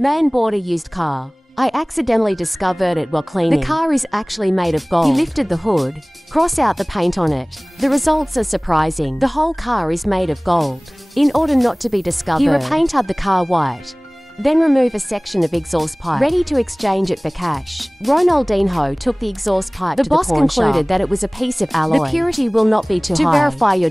Man bought a used car. I accidentally discovered it while cleaning. The car is actually made of gold. He lifted the hood, cross out the paint on it. The results are surprising. The whole car is made of gold. In order not to be discovered, he repainted the car white. Then remove a section of exhaust pipe, ready to exchange it for cash. Ronaldinho took the exhaust pipe the to boss the boss concluded shop. that it was a piece of alloy. The purity will not be too to high. To verify your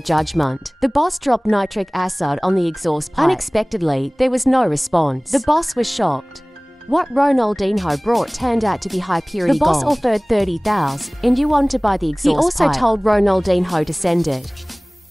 judgment, the boss dropped nitric acid on the exhaust pipe. Unexpectedly, there was no response. The boss was shocked. What Ronaldinho brought turned out to be high purity The boss gold. offered 30,000 and you want to buy the exhaust pipe. He also pipe. told Ronaldinho to send it.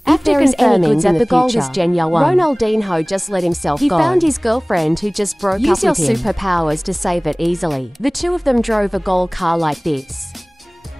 After confirming that the, gold is genuine, Ronaldinho just let himself he go. He found his girlfriend who just broke Use up with him. Use your superpowers to save it easily. The two of them drove a gold car like this.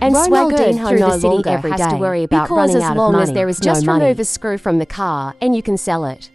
And Ronaldinho through no the city every has day. to worry about because running out of money. as long as there is just no money. remove a screw from the car and you can sell it.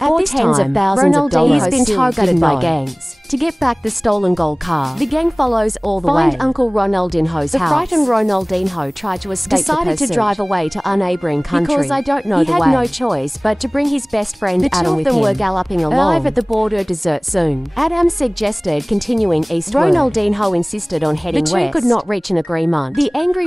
At this tens time, of thousands Ronaldinho of dollars has been targeted by gangs. To get back the stolen gold car, the gang follows all the Find way. Uncle Ronaldinho's the house. The frightened Ronaldinho tried to escape Decided to drive away to a neighbouring country. Because I don't know he the way. He had no choice but to bring his best friend the Adam with him. The two of them were galloping along. Arrive at the border desert soon. Adam suggested continuing eastward. Ronaldinho insisted on heading west. The two west. could not reach an agreement. The angry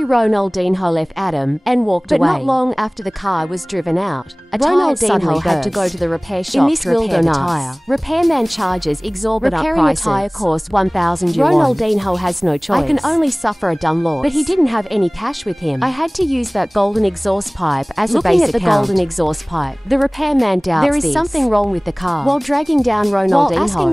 Ronaldinho left Adam and walked but away. But not long after the car was driven out, a Ronaldinho had to go to the repair shop In this to repair the tire. Repairman charges exorbitant Repairing prices. a tire costs 1,000 yuan. Ronaldinho has no choice. I can only suffer a done loss. But he didn't have any cash with him. I had to use that golden exhaust pipe as Looking a base at the account. golden exhaust pipe, the repairman doubts There is this. something wrong with the car. While dragging down Ronaldinho, While asking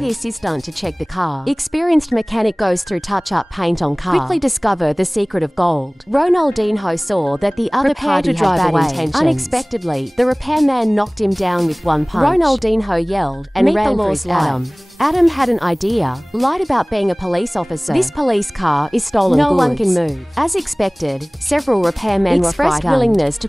the assistant to check the car, experienced mechanic goes through touch-up paint on car. Quickly discover the secret of gold. Ronaldinho saw that the other Prepare party to drive had bad away. intentions. Unexpectedly, the repairman knocked him down with one punch. Ronaldinho yelled and Meet ran the law's for Adam. Adam had an idea, lied about being a police officer. This police car is stolen No goods. one can move. As expected, several repairmen expressed willingness to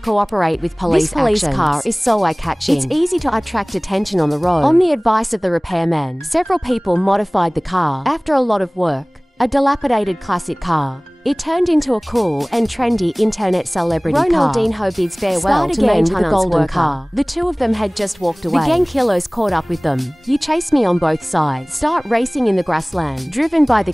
cooperate with police This police actions. car is so eye-catching. It's easy to attract attention on the road. On the advice of the repairman, several people modified the car. After a lot of work, a dilapidated classic car, it turned into a cool and trendy internet celebrity Ronaldinho car. bids farewell Start to again to the golden worker. car. The two of them had just walked away. The gang killers caught up with them. You chase me on both sides. Start racing in the grassland. Driven by the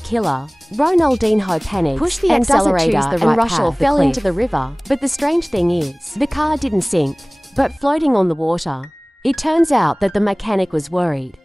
killer, Ronaldinho panics, pushed the accelerator the right and fell cliff. into the river. But the strange thing is, the car didn't sink, but floating on the water. It turns out that the mechanic was worried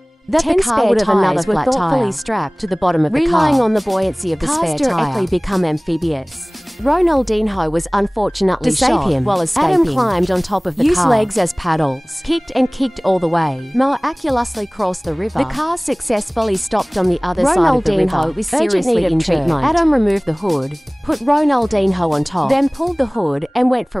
that Ten the car would have another were thoughtfully tire. strapped to the bottom of the car. Relying on the buoyancy of the Cars spare directly become amphibious. Ronaldinho was unfortunately to save him while escaping. Adam climbed on top of the Used car, legs as paddles, kicked and kicked all the way, miraculously crossed the river. The car successfully stopped on the other Ronaldinho side of the river. was seriously injured. Treatment. Adam removed the hood, put Ronaldinho on top, then pulled the hood and went for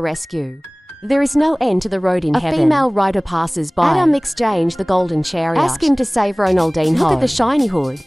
rescue. There is no end to the road in a heaven. A female rider passes by. Adam exchanged the golden chariot. Ask him to save Ronaldinho. Look at the shiny hood.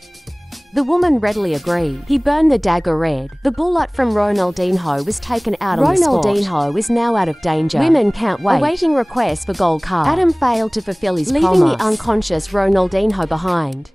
The woman readily agreed. He burned the dagger red. The bullet from Ronaldinho was taken out on Ronaldinho the spot. is now out of danger. Women can't wait. Awaiting requests for gold car. Adam failed to fulfill his leaving promise. the unconscious Ronaldinho behind.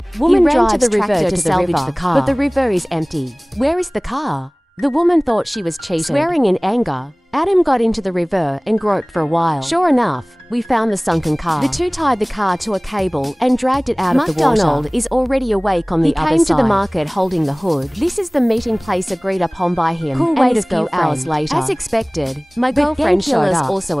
Woman he ran to the river to, to salvage the, river, the car, but the river is empty. Where is the car? The woman thought she was cheated. Swearing in anger, Adam got into the river and groped for a while. Sure enough, we found the sunken car. The two tied the car to a cable and dragged it out McDonald of the water. McDonald is already awake on the he other side. He came to the market holding the hood. This is the meeting place agreed upon by him. Cool wait a few hours later. As expected, my but girlfriend showed up. also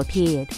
appeared.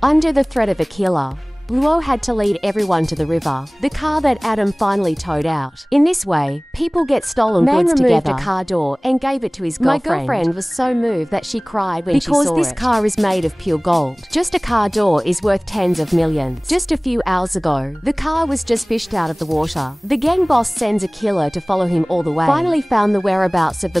Under the threat of a killer, Luo had to lead everyone to the river, the car that Adam finally towed out. In this way, people get stolen Man goods removed together. a car door and gave it to his girlfriend. My girlfriend was so moved that she cried when because she saw it. Because this car is made of pure gold. Just a car door is worth tens of millions. Just a few hours ago, the car was just fished out of the water. The gang boss sends a killer to follow him all the way. Finally found the whereabouts of the,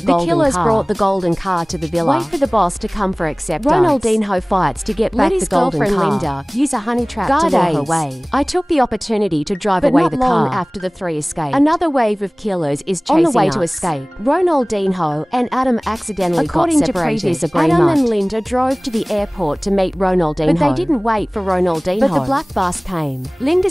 the golden car. The killers brought the golden car to the villa. Wait for the boss to come for acceptance. Ronaldinho fights to get Let back the golden car. Linda use a honey trap Guard to days. her way. I took the opportunity to drive but away the car. after the three escaped. Another wave of killers is chasing On the way us. to escape, Ronaldinho and Adam accidentally According got separated. to previous agreement, Adam and Linda drove to the airport to meet Ronaldinho. But they didn't wait for Ronaldinho. But the black bus came. Linda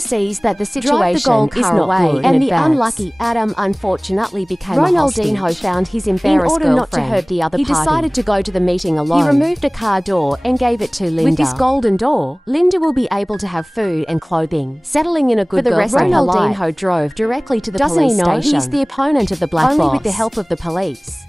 sees that the situation the is not good and the unlucky Adam unfortunately became Ronaldinho found his embarrassed In order not to hurt the other he party, decided to go to the meeting alone. He removed a car door and gave it to Linda. With this golden door, Linda will be able to have food and clothing. Settling in a good For the girl rest Ronaldinho drove directly to the Doesn't police he know station. he's the opponent of the black Only with the help of the police.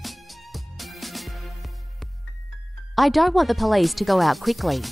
I don't want the police to go out quickly.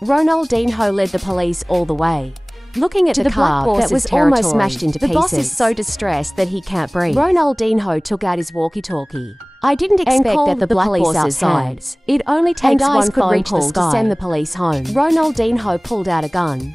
Ronaldinho led the police all the way. Looking at the, the car that was almost smashed into The pieces. boss is so distressed that he can't breathe. Ronaldinho took out his walkie-talkie. I didn't expect that the, the black police outside. hands. It only takes one could phone reach call to send the police home. Ronaldinho pulled out a gun.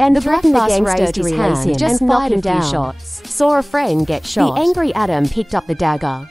And the black threatened the boss gangster raised to his release him just and fired him a few down. shots. Saw a friend get shot. The angry Adam picked up the dagger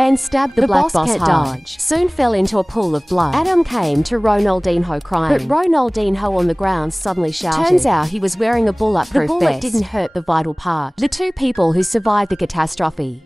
and stabbed the, The black boss boss hard. dodge. Soon fell into a pool of blood. Adam came to Ronaldinho crying, but Ronaldinho on the ground suddenly shouted. Turns out he was wearing a bulletproof vest. The bullet vest. didn't hurt the vital part. The two people who survived the catastrophe.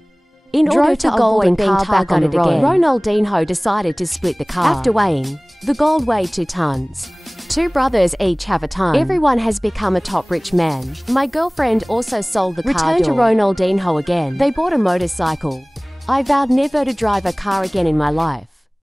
In Drove order to avoid avoid being being back on the targeted road, again. Ronaldinho decided to split the car. After weighing, the gold weighed two tons. Two brothers each have a ton. Everyone has become a top rich man. My girlfriend also sold the car. Returned to. Ronaldinho again. They bought a motorcycle. I vowed never to drive a car again in my life.